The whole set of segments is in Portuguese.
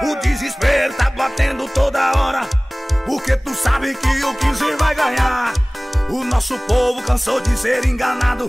O desespero tá batendo toda hora. Porque tu sabe que o 15 vai ganhar. O nosso povo cansou de ser enganado.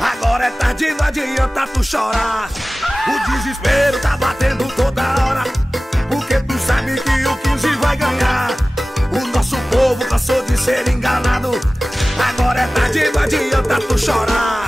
Agora é tarde, não adianta tu chorar. O desespero tá batendo toda hora. Porque tu sabe que o 15 vai ganhar. O nosso povo cansou de ser enganado. Agora é tarde, não adianta tu chorar.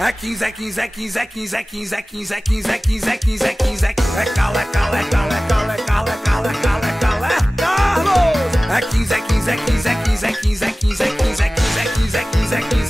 É 15, é 15, é 15, é 15, é 15, é 15, é 15, é 15, é 15, é 15, é 15, é cala, é cala, é cala, é cala, é cala, é cala, é cala, é cala, é Carlos! É 15, é 15, é 15, é 15, é 15, é 15, é 15, é 15, é 15, é 15,